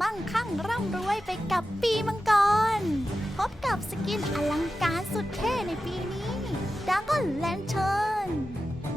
มั่งคั่งร่ำรวยไปกับปีมังกร พบกับสกินอลังการสุดเท่ในปีนี้ด a ก้อนแลนเทิร์น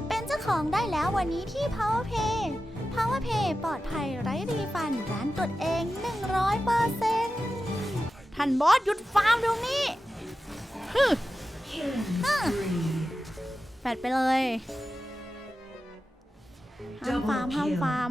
เป็นเจ้าของได้แล้ววันนี้ที่ Powerpay Powerpay ปลอดภัยไร้รีฟันร้านกดเอง 100%ท่านบอสหยุดฟาร์มตรงนี้ฮึฮึแปดไปเลยห้ามฟาร์มห้ามฟาร์ม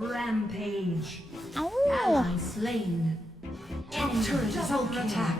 Rampage. เอ้า Ally slain. Enemy turret is under attack.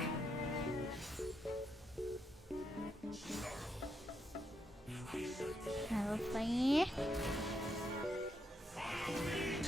เอาสิ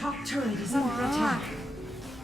Top turret is under Wow. attack.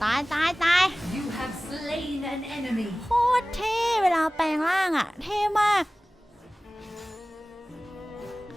ตายตายตาย You have slain an enemy. โคตรเท่เวลาแปลงร่างอะเท่มาก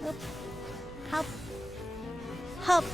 ฮึบครับฮึบ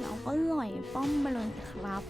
เราก็ล่อยป้อมไปเลยครับ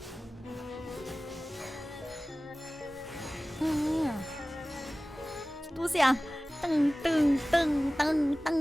ดูเสียงตึงตึงตึงตึงตึง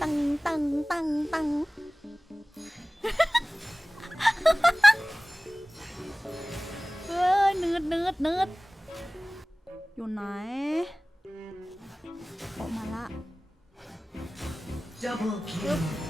ตึงตึงตึงตึงเอ้ยนืดนืดนืดอยู่ไหนออกมาละ Double kill.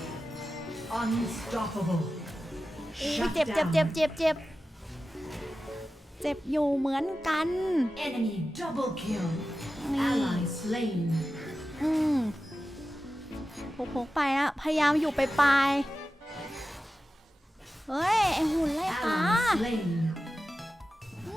อุ๊ย Shut เจ็บเจ็บ down. เจ็บเจ็บเจ็บเจ็บอยู่เหมือนกัน Enemy double kill. นี่ Ally slain. อืมพกพกไปนะพยายามอยู่ไปปลายๆเฮ้ยไอหุ่นไล่ขา Ally slain.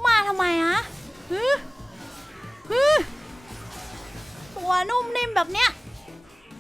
มาทำไมอะฮึฮึตัวนุ่มนิ่มแบบเนี้ย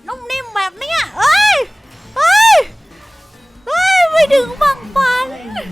นุ่มนิ่ม ถึงฝั่งฝัน Slain.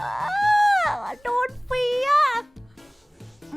อ้าโดนเฟียก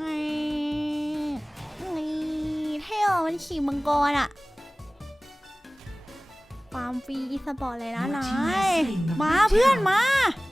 นี่นี่เท่อะมันขี่มังกรอะฟาร์มฟรีอีสปอร์ตเลยนะนายมาเพื่อนมาเอา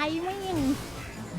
ได้ไม่ยัง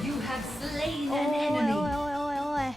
You have slain โอ้ย an โอ้ย enemy. โอ้ยโอ้ยโอ้ย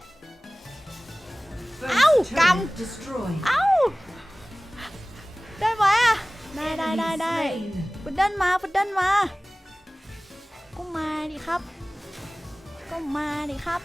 First Ow, turret gum. destroyed. เอ้า ได้ไหมอะได้ได้ได้ Enemy ได้ slain. พุดเดิ้ลมาพุดเดิ้ลมา ก็มาดิครับ ก็มาดิครับ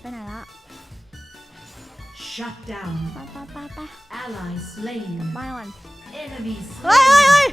ไปไหนละ Shut down. ไปไปไปไป Ally slain. บ้านก่อน Enemy เฮ้ยเฮ้ย slain. เฮ้ย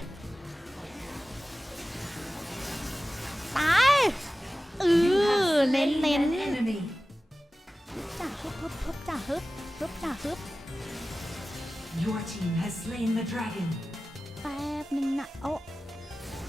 เน้นเน้นจ่าฮึบฮึบฮึบจ่าฮึบฮึบจ่าฮึบ Your team has slain the dragon. แป๊บนึงนะโอ้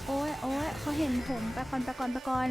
โอ้ยโอ้ยเขาเห็นผมไปก่อนไปก่อนไปก่อน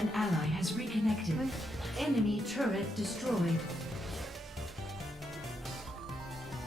An ally has reconnected. Enemy turret destroyed.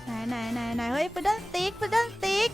ไหนไหนไหนไหนเฮ้ยพุดเดิ้ลสติ๊กพุดเดิ้ลสติ๊ก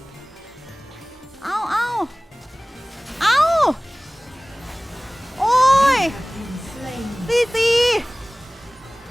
slain. ซีซี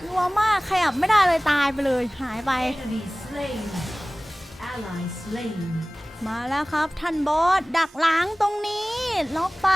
รัวมากขยับไม่ได้เลยตายไปเลยหายไป Enemy slain. Ally slain. มาแล้วครับท่านบอสดักล้างตรงนี้ ล็อกไป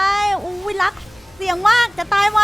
อุ้ยรักเสียงมากจะตายไหม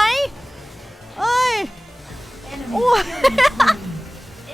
เอ้ย Enemy Oi. killing spree.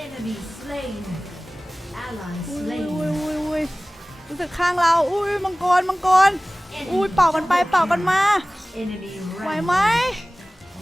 Enemy slain. Ally อุ้ย slain. อุ้ยอุ้ยอุ้ยรู้สึกข้างเราอุ้ยมังกรมังกร Enemy อุ้ยเป่ากันไป double เป่ากันมา kill. Enemy ไหวไหม rampage.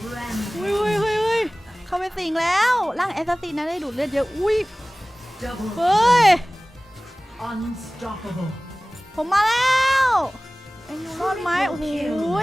อุ้ยอุ้ยอุ้ยอุ้ยเข้าไปสิงแล้วร่างแอสซัสซินนะได้ดูดเลือดเยอะอุ้ย Double เฮ้ย kill. Unstoppable. ผมมาแล้วเอ็งอยู่รอดไหมโอ้โห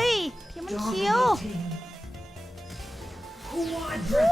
ยที่มันคิว Dominating. อู้ Quadra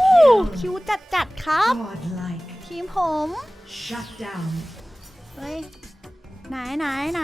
คิว kill. จัดจัดๆครับ Godlike. ทีมผม Shut down. เฮ้ยไหนไหนไหน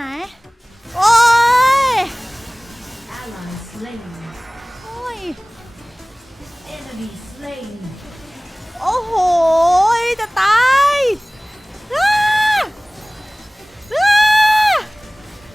โอ้ย Ally slain. โอ้ย Enemy slain. โอ้โห จะตาย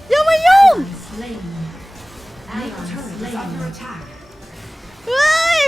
อย่ามายุ่งเฮ้ย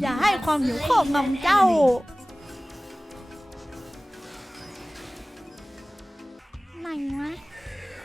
อย่าให้ความหิวครอบงำเจ้าไหนวะ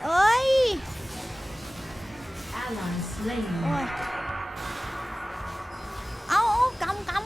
เอ้ยโอ้ย เอาเอากำกำ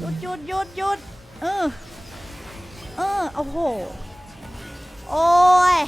หยุดหยุดหยุดหยุดเออ เออ โอ้โห โอ้ย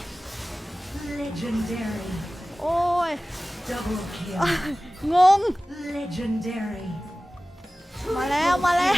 Legendary. โอ้ย Double kill. งง Legendary. มาแล้ว มาแล้ว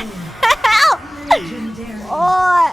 โอ้ย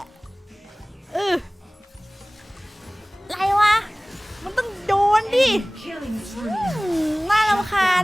น่ารำคาญ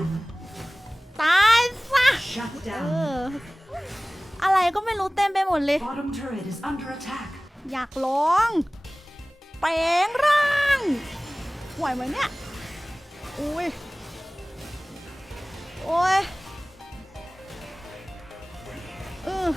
ตายซะ Shut เอ down. ออะไรก็ไม่รู้เต็มไปหมดเลย Bottom turret is under attack. อยากลองแปลงร่างไหวไหมเนี่ย อุ้ย โอ้ยเออ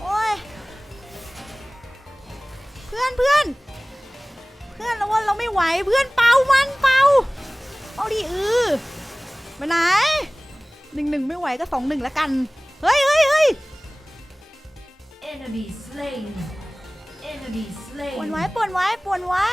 โอ้ย เพื่อนเพื่อน เพื่อนเราว่าเราไม่ไหวเพื่อนเป่ามันเป่าเอาดิเออไปไหนหนึ่งหนึ่งไม่ไหวก็สองหนึ่งแล้วกัน เฮ้ยเฮ้ยเฮ้ย Enemy slain. Enemy ปวน slain. ไว้ปวนไว้ปวนไว้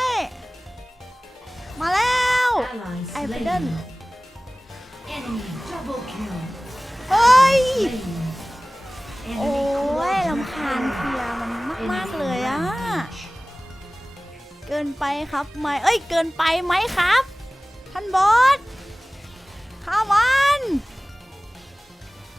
มาแล้ว Ally ไอ้ไปเดิน slain. Enemy double kill. เฮ้ย Slain. โอ้ Enemy ย quadra ลำคาญ kill. เพียมันมากๆ Enemy เลยอะ rampage. เกินไปครับไหมเอ้ย เกินไปไหมครับ ท่านบอสข้ามัน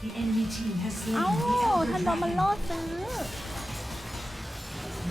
The enemy team has slain เอ้า the elder ท่านบอสมัน dragon. ล่อซื้อ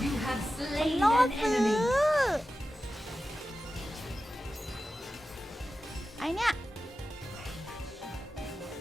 You have มัน slain ล่อ an ซื้อ enemy. ไอเนี้ย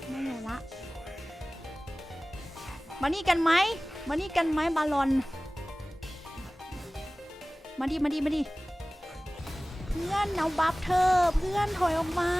ไม่ไหนละมานี่กันไหมมานี่กันไหมบาลอน มาดิมาดิมาดิเพื่อนเอาบัฟเธอเพื่อนถอยออกมา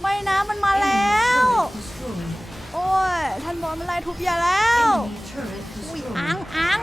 ไม่นะมันมาแล้ว Enemy turret destroyed. โอ้ยท่านบอลมันไล่ทุบอย่าแล้ว Enemy turret อุ้ย destroyed. อังอัง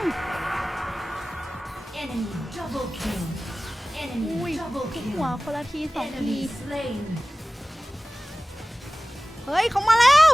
Enemy double kill. อุ้ย Enemy double ทุก kill. หัวคนละทีสองที Enemy slain. เฮ้ยเขามาแล้ว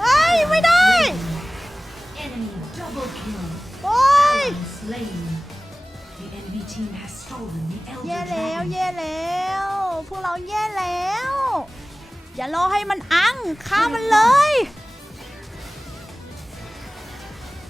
เฮ้ยไม่ได้ Enemy double kill. โอ้ย Ally slain. The enemy team has stolen the elder แย่แล้ว dragon. แย่แล้ว พวกเราแย่แล้ว อย่ารอให้มันอังฆ่ามันเลย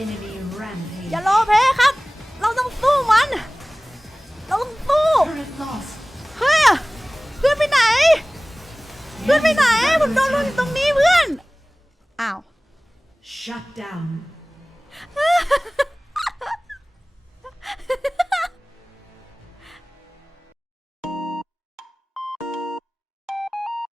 Enemy rampage. อย่ารอแพ้ครับ เราต้องสู้มัน เราต้องสู้ Turret lost. เฮ้ยเพื่อนไปไหน เพื่อนไปไหนผมโดนลุมอยู่ตรงนี้เพื่อน อ้าว Shut down.